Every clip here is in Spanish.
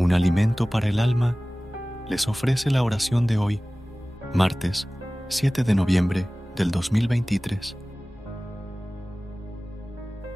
Un alimento para el alma, les ofrece la oración de hoy, martes 7 de noviembre del 2023.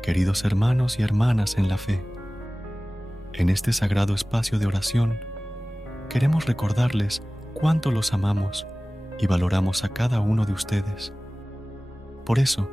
Queridos hermanos y hermanas en la fe, en este sagrado espacio de oración, queremos recordarles cuánto los amamos y valoramos a cada uno de ustedes. Por eso,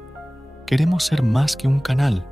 queremos ser más que un canal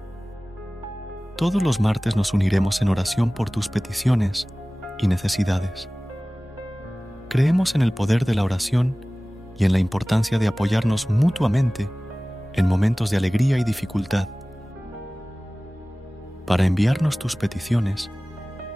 todos los martes nos uniremos en oración por tus peticiones y necesidades. Creemos en el poder de la oración y en la importancia de apoyarnos mutuamente en momentos de alegría y dificultad. Para enviarnos tus peticiones,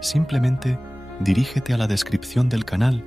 simplemente dirígete a la descripción del canal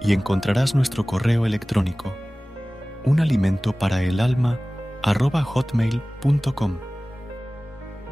y encontrarás nuestro correo electrónico un para el alma.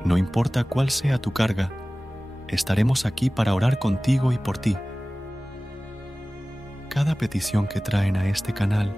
No importa cuál sea tu carga, estaremos aquí para orar contigo y por ti. Cada petición que traen a este canal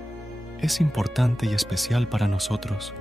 es importante y especial para nosotros.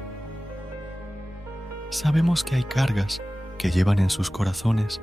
Sabemos que hay cargas que llevan en sus corazones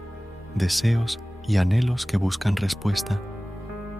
deseos y anhelos que buscan respuesta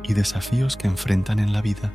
y desafíos que enfrentan en la vida.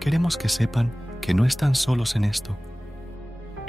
Queremos que sepan que no están solos en esto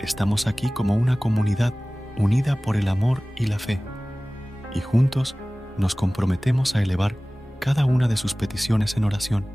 estamos aquí como una comunidad unida por el amor y la fe, y juntos nos comprometemos a elevar cada una de sus peticiones en oración.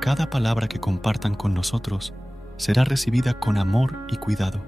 Cada palabra que compartan con nosotros será recibida con amor y cuidado.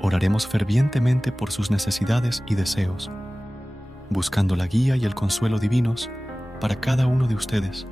Oraremos fervientemente por sus necesidades y deseos, buscando la guía y el consuelo divinos para cada uno de ustedes.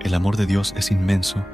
El amor de Dios es inmenso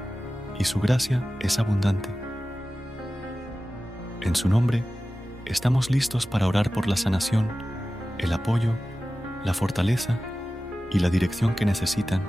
y su gracia es abundante. En su nombre, estamos listos para orar por la sanación, el apoyo, la fortaleza y la dirección que necesitan.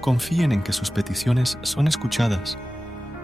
Confíen en que sus peticiones son escuchadas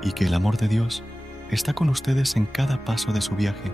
y que el amor de Dios está con ustedes en cada paso de su viaje.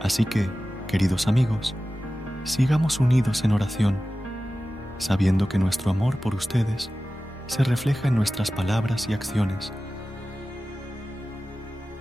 Así que, queridos amigos, sigamos unidos en oración, sabiendo que nuestro amor por ustedes se refleja en nuestras palabras y acciones.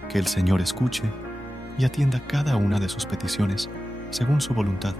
Que el Señor escuche y atienda cada una de sus peticiones según su voluntad.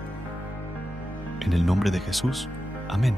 En el nombre de Jesús, amén.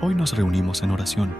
Hoy nos reunimos en oración,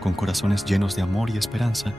con corazones llenos de amor y esperanza,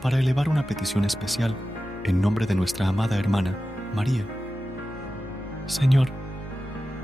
para elevar una petición especial en nombre de nuestra amada hermana, María. Señor,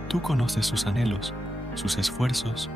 tú conoces sus anhelos, sus esfuerzos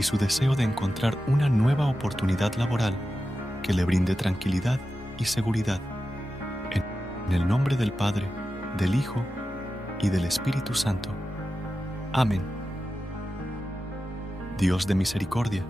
y su deseo de encontrar una nueva oportunidad laboral que le brinde tranquilidad y seguridad. En el nombre del Padre, del Hijo y del Espíritu Santo. Amén. Dios de misericordia,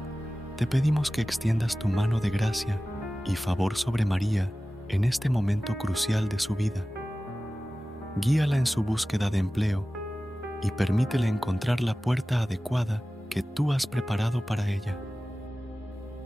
te pedimos que extiendas tu mano de gracia y favor sobre María en este momento crucial de su vida. Guíala en su búsqueda de empleo y permítele encontrar la puerta adecuada que tú has preparado para ella.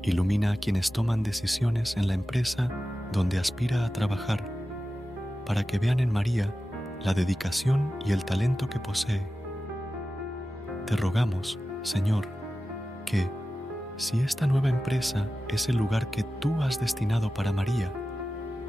Ilumina a quienes toman decisiones en la empresa donde aspira a trabajar, para que vean en María la dedicación y el talento que posee. Te rogamos, Señor, que, si esta nueva empresa es el lugar que tú has destinado para María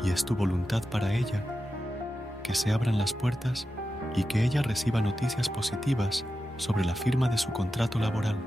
y es tu voluntad para ella, que se abran las puertas y que ella reciba noticias positivas sobre la firma de su contrato laboral.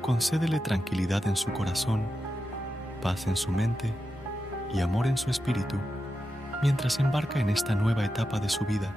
Concédele tranquilidad en su corazón, paz en su mente y amor en su espíritu mientras embarca en esta nueva etapa de su vida.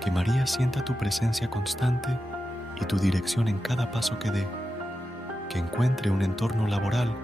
Que María sienta tu presencia constante y tu dirección en cada paso que dé. Que encuentre un entorno laboral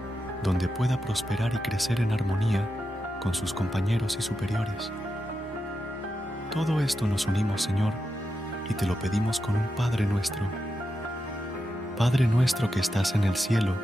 donde pueda prosperar y crecer en armonía con sus compañeros y superiores. Todo esto nos unimos, Señor, y te lo pedimos con un Padre nuestro. Padre nuestro que estás en el cielo,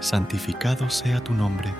santificado sea tu nombre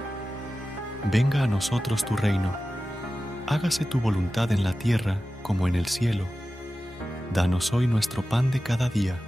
venga a nosotros tu reino, hágase tu voluntad en la tierra como en el cielo. Danos hoy nuestro pan de cada día,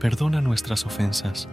perdona nuestras ofensas,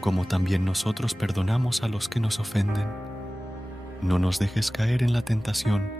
como también nosotros perdonamos a los que nos ofenden. No nos dejes caer en la tentación,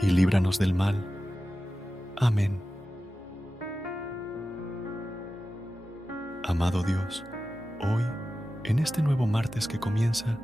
y líbranos del mal. Amén. Amado Dios, hoy, en este nuevo martes que comienza,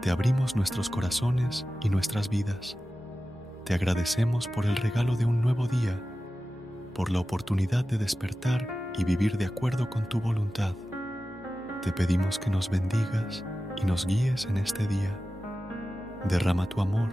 te abrimos nuestros corazones y nuestras vidas. Te agradecemos por el regalo de un nuevo día, por la oportunidad de despertar y vivir de acuerdo con tu voluntad. Te pedimos que nos bendigas y nos guíes en este día. Derrama tu amor,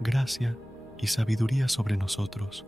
gracia y sabiduría sobre nosotros,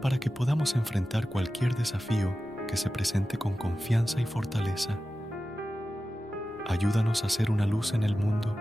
para que podamos enfrentar cualquier desafío que se presente con confianza y fortaleza. Ayúdanos a ser una luz en el mundo,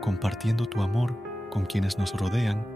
compartiendo tu amor con quienes nos rodean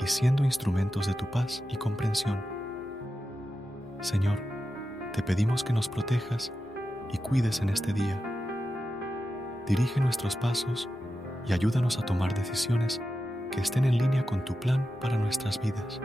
y siendo instrumentos de tu paz y comprensión. Señor, te pedimos que nos protejas y cuides en este día. Dirige nuestros pasos y ayúdanos a tomar decisiones que estén en línea con tu plan para nuestras vidas.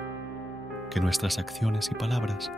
Que nuestras acciones y palabras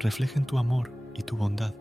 reflejen tu amor y tu bondad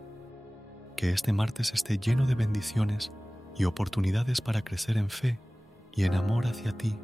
que este martes esté lleno de bendiciones y oportunidades para crecer en fe y en amor hacia ti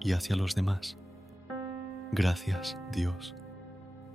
y hacia los demás. Gracias, Dios,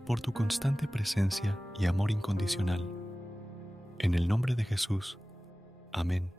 por tu constante presencia y amor incondicional. En el nombre de Jesús. Amén.